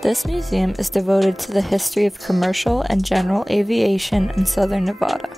This museum is devoted to the history of commercial and general aviation in southern Nevada.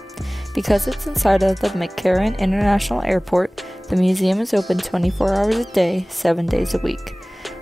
Because it's inside of the McCarran International Airport, the museum is open 24 hours a day, 7 days a week.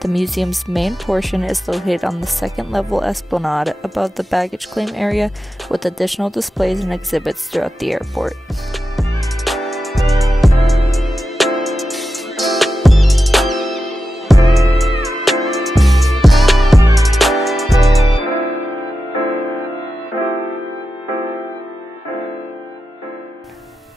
The museum's main portion is located on the second level esplanade above the baggage claim area with additional displays and exhibits throughout the airport.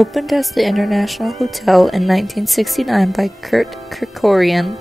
Opened as the International Hotel in 1969 by Kirk Kerkorian,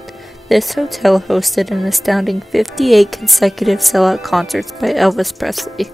this hotel hosted an astounding 58 consecutive sellout concerts by Elvis Presley.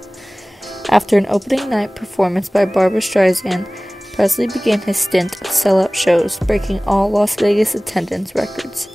After an opening night performance by Barbra Streisand, Presley began his stint of sellout shows, breaking all Las Vegas attendance records.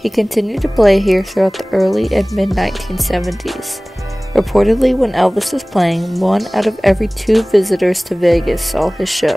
He continued to play here throughout the early and mid 1970s. Reportedly, when Elvis was playing, one out of every two visitors to Vegas saw his show.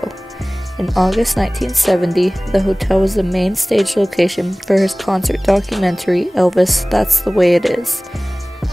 In August 1970, the hotel was the main stage location for his concert documentary, Elvis That's the Way It Is.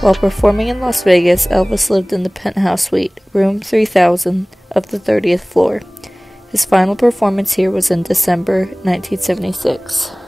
While performing in Las Vegas, Elvis lived in the penthouse suite, room 3000, of the 30th floor. His final performance here was in December 1976.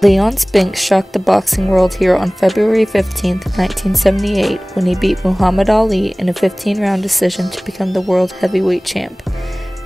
Leon Spinks shocked the boxing world here on February 15, 1978, when he beat Muhammad Ali in a 15 round decision to become the world heavyweight champ.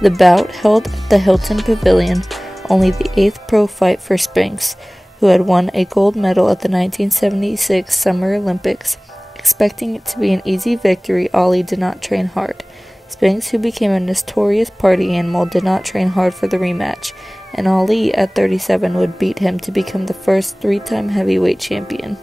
The bout, held at the Hilton Pavilion, only the eighth pro fight for Spinks, who had won a gold medal at the 1976 Summer Olympics. Expecting it to be an easy victory, Ali did not train hard. Spinks, who became a notorious party animal, did not train hard for the rematch and Ali at 37 would beat him to become the first three time heavyweight champion.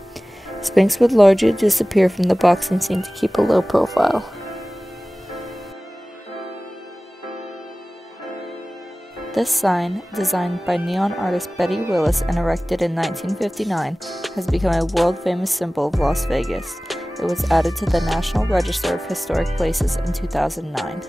Spinks would largely disappear from the boxing scene to keep a low profile. This sign, designed by neon artist Betty Willis and erected in 1959, has become a world famous symbol of Las Vegas. It was added to the National Register of Historic Places in 2009.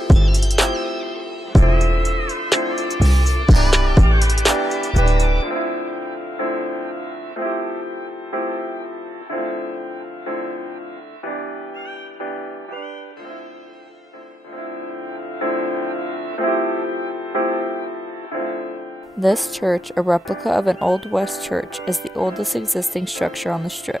This church, a replica of an Old West church, is the oldest existing structure on the Strip.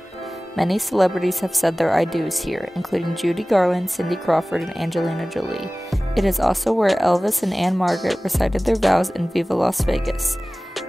Many celebrities have said their I do's here, including Judy Garland, Cindy Crawford, and Angelina Jolie. It is also where Elvis and Ann-Margret recited their vows in Viva Las Vegas.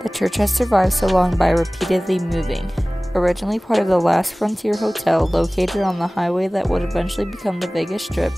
The church has survived so long by repeatedly moving. Originally part of the Last Frontier Hotel, located on the highway that would eventually become the Vegas Strip,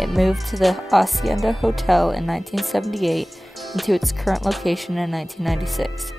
it moved to the Hacienda Hotel in 1978 into its current location in 1996.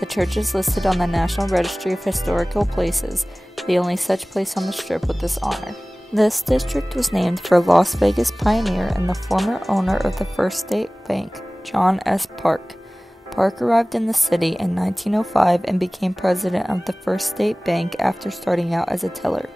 The church is listed on the National Registry of Historical Places, the only such place on the Strip with this honor. This district was named for Las Vegas pioneer and the former owner of the First State Bank, John S. Park. Park arrived in the city in 1905 and became president of the First State Bank after starting out as a teller.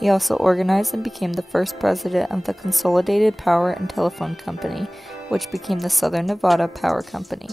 He also organized and became the first president of the Consolidated Power and Telephone Company, which became the Southern Nevada Power Company.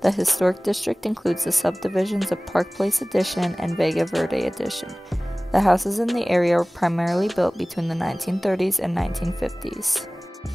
The historic district includes the subdivisions of Park Place Addition and Vega Verde Addition. The houses in the area were primarily built between the 1930s and 1950s.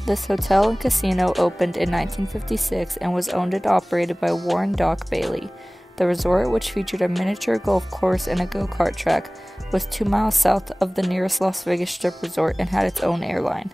This hotel and casino opened in 1956 and was owned and operated by Warren Doc Bailey. The resort, which featured a miniature golf course and a go kart track, was two miles south of the nearest Las Vegas Strip resort and had its own airline.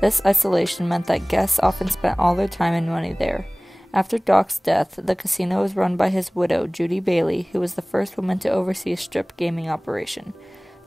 This isolation meant that guests often spent all their time and money there. After Doc's death, the casino was run by his widow, Judy Bailey, who was the first woman to oversee a strip gaming operation.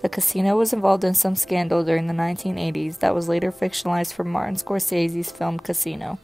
The casino was involved in some scandal during the 1980s that was later fictionalized for Martin Scorsese's film Casino.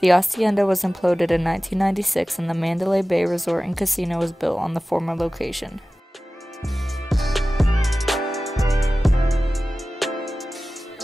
The Hacienda was imploded in 1996 and the Mandalay Bay Resort and Casino was built on the former location.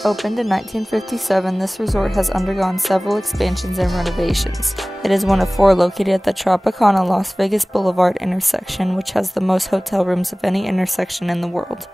Opened in 1957, this resort has undergone several expansions and renovations. It is one of four located at the Tropicana Las Vegas Boulevard intersection, which has the most hotel rooms of any intersection in the world.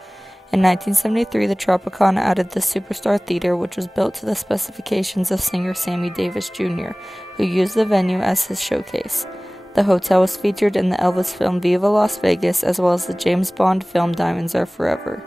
In 1973, the Tropicana added the Superstar Theater, which was built to the specifications of singer Sammy Davis Jr., who used the venue as his showcase. The hotel was featured in the Elvis film Viva Las Vegas, as well as the James Bond film Diamonds Are Forever.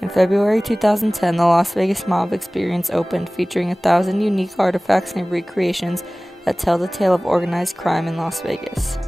In February 2010, the Las Vegas Mob Experience opened, featuring a thousand unique artifacts and recreations that tell the tale of organized crime in Las Vegas.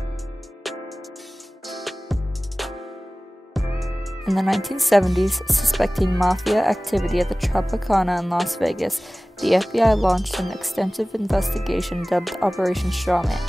In the 1970s, suspecting mafia activity at the Tropicana in Las Vegas, the FBI launched an extensive investigation dubbed Operation Strawman.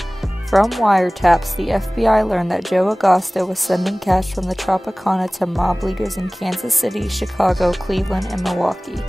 From wiretaps, the FBI learned that Joe Agosto was sending cash from the Tropicana to mob leaders in Kansas City, Chicago, Cleveland, and Milwaukee.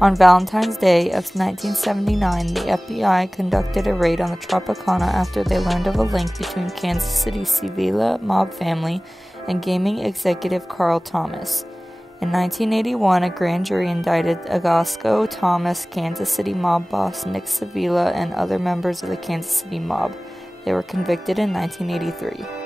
On Valentine's Day of 1979, the FBI conducted a raid on the Tropicana after they learned of a link between Kansas City's Civella mob family and gaming executive Carl Thomas. In 1981, a grand jury indicted Agosto Thomas, Kansas City mob boss Nick Civella, and other members of the Kansas City mob. They were convicted in 1983.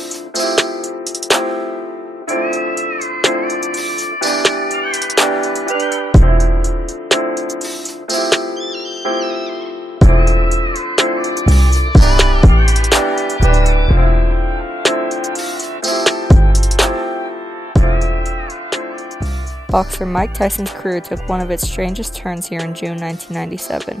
Boxer Mike Tyson's career took one of its strangest turns here in June 1997.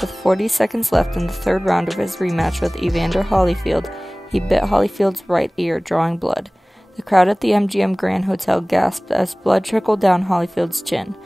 With 40 seconds left in the third round of his rematch with Evander Holyfield, he bit Holyfield's right ear, drawing blood. The crowd at the MGM Grand Hotel gasped as blood trickled down Holyfield's chin.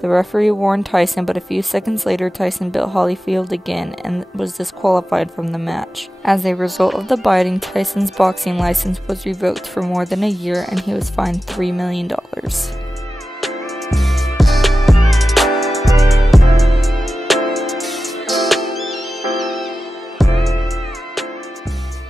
The referee warned Tyson, but a few seconds later, Tyson bit Holyfield again and was disqualified from the match. As a result of the biting, Tyson's boxing license was revoked for more than a year and he was fined $3 million.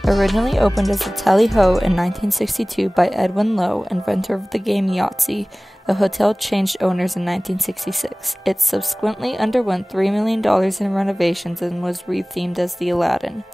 Originally opened as a tally ho in 1962 by Edwin Lowe, inventor of the game Yahtzee, the hotel changed owners in 1966. It subsequently underwent $3 million in renovations and was rethemed as the Aladdin.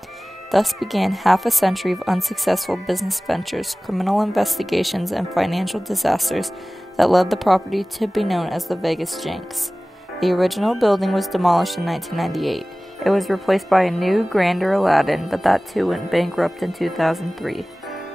Thus began half a century of unsuccessful business ventures, criminal investigations, and financial disasters that led the property to be known as the Vegas Jinx. The original building was demolished in 1998. It was replaced by a new, grander Aladdin, but that too went bankrupt in 2003.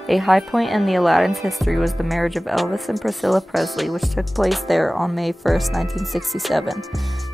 A high point in the Aladdin's history was the marriage of Elvis and Priscilla Presley, which took place there on May 1, 1967.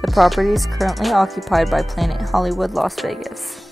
The property is currently occupied by Planet Hollywood Las Vegas.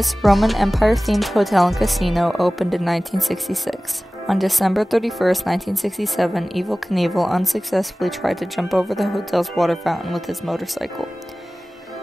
This Roman Empire themed hotel and casino opened in 1966. On December 31, 1967, Evel Knievel unsuccessfully tried to jump over the hotel's water fountain with his motorcycle.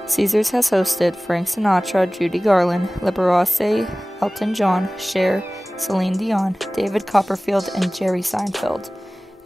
Caesars has hosted Frank Sinatra, Judy Garland, Liberace, Elton John, Cher, Celine Dion, David Copperfield, and Jerry Seinfeld.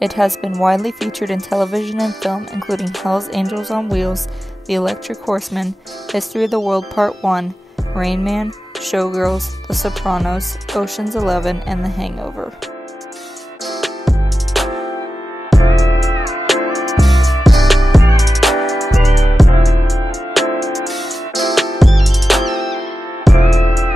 It has been widely featured in television and film, including Hell's Angels on Wheels, The Electric Horseman, History of the World Part 1, Rain Man, Showgirls, The Sopranos, Ocean's Eleven, and The Hangover.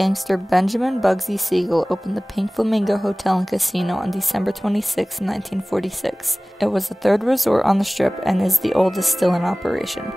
Gangster Benjamin Bugsy Siegel opened the Pink Flamingo Hotel and Casino on December 26, 1946. It was the third resort on the strip and is the oldest still in operation.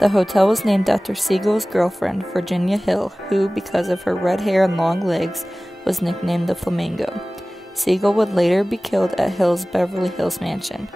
The hotel was named after Siegel's girlfriend, Virginia Hill, who, because of her red hair and long legs, was nicknamed the Flamingo. Siegel would later be killed at Hill's Beverly Hills mansion.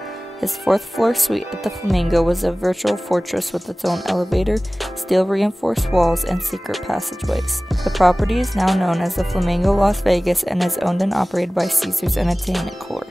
His fourth floor suite at the Flamingo was a virtual fortress with its own elevator, steel reinforced walls, and secret passageways. The property is now known as the Flamingo Las Vegas and is owned and operated by Caesars Entertainment Corp.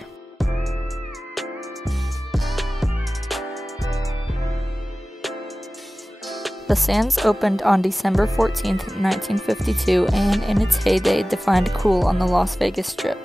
The Sands opened on December 14, 1952, and in its heyday defined cool on the Las Vegas Strip.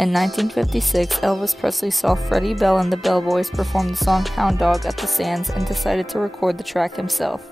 In 1956, Elvis Presley saw Freddie Bell and the Bellboys perform the song Hound Dog at the Sands and decided to record the track himself.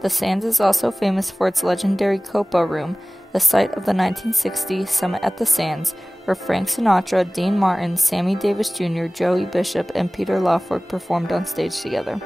The Sands is also famous for its legendary Copa Room, the site of the 1960 Summit at the Sands, where Frank Sinatra, Dean Martin, Sammy Davis Jr., Joey Bishop, and Peter Lawford performed on stage together.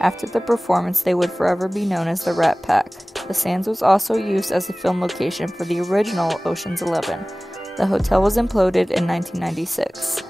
After the performance, they would forever be known as the Rat Pack. The Sands was also used as a film location for the original Ocean's Eleven, the hotel was imploded in 1996.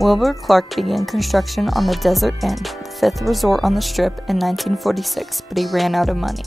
Wilbur Clark began construction on the Desert Inn, the fifth resort on the Strip, in 1946, but he ran out of money.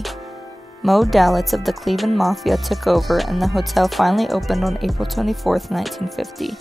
Moe Dalitz of the Cleveland Mafia took over, and the hotel finally opened on April 24, 1950.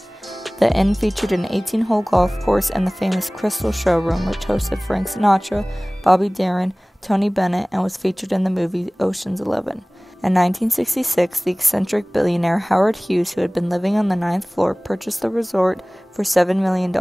The inn featured an 18 hole golf course and the famous Crystal Showroom, which hosted Frank Sinatra, Bobby Darin, Tony Bennett, and was featured in the movie Ocean's Eleven. In 1966, the eccentric billionaire Howard Hughes, who had been living on the ninth floor, purchased the resort for $7 million.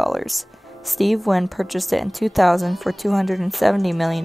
Steve Wynn purchased it in 2000 for $270 million,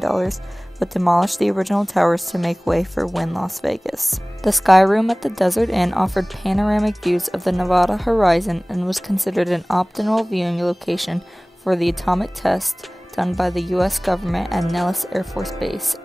but demolished the original towers to make way for Wynn Las Vegas. The Sky Room at the Desert Inn offered panoramic views of the Nevada horizon and was considered an optimal viewing location for the atomic test done by the U.S. government at Nellis Air Force Base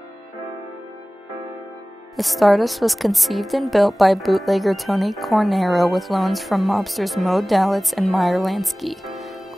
the Stardust was conceived and built by bootlegger Tony Cornero with loans from mobsters Moe Dalitz and Meyer Lansky.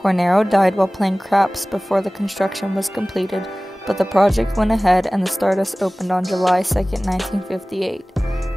Cornero died while playing craps before the construction was completed, but the project went ahead and the Stardust opened on July 2, 1958.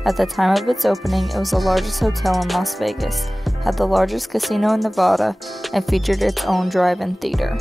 At the time of its opening, it was the largest hotel in Las Vegas, had the largest casino in Nevada, and featured its own drive in theater.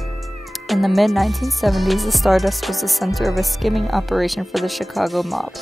In the mid 1970s, the Stardust was the center of a skimming operation for the Chicago mob.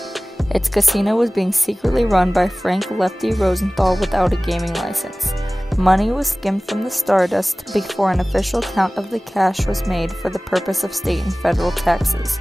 Its casino was being secretly run by Frank Lefty Rosenthal without a gaming license. Money was skimmed from the Stardust before an official count of the cash was made for the purpose of state and federal taxes.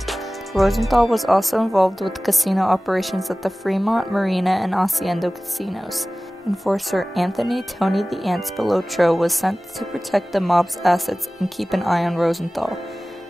Rosenthal was also involved with casino operations at the Fremont, Marina, and Hacienda casinos. Enforcer Anthony Tony the Ants Spilotro was sent to protect the mob's assets and keep an eye on Rosenthal.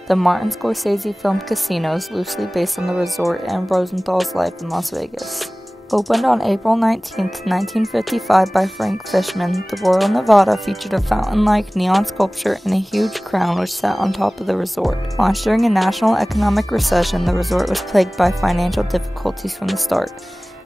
The Martin Scorsese filmed Casinos, loosely based on the resort and Rosenthal's life in Las Vegas. Opened on April 19, 1955 by Frank Fishman, the Royal Nevada featured a fountain-like neon sculpture and a huge crown which sat on top of the resort. Launched during a national economic recession, the resort was plagued by financial difficulties from the start.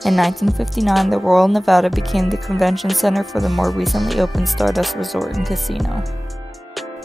In 1959, the Royal Nevada became the convention center for the more recently opened Stardust Resort and Casino.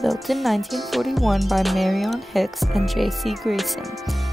Built in 1941 by Marion Hicks and J.C. Grayson,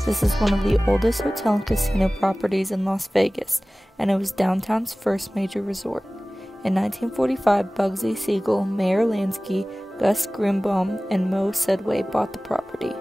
this is one of the oldest hotel and casino properties in Las Vegas, and it was downtown's first major resort. In 1945, Bugsy Siegel, Meyer Lansky, Gus Greenbaum, and Moe Sedway bought the property.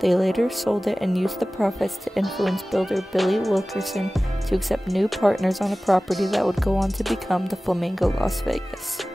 They later sold it and used the profits to influence builder Billy Wilkerson to accept new partners on a property that would go on to become the Flamingo Las Vegas.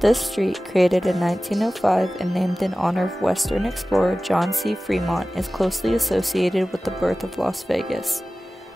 This street, created in 1905 and named in honor of Western explorer John C. Fremont, is closely associated with the birth of Las Vegas.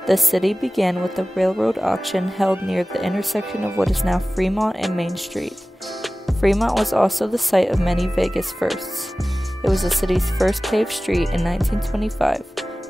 The city began with a railroad auction held near the intersection of what is now Fremont and Main Street. Fremont was also the site of many Vegas firsts. It was the city's first paved street in 1925.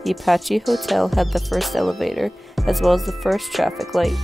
The Apache Hotel had the first elevator, as well as the first traffic light.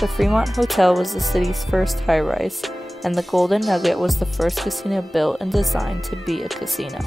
The Fremont Hotel was the city's first high rise and the Golden Nugget was the first casino built and designed to be a casino.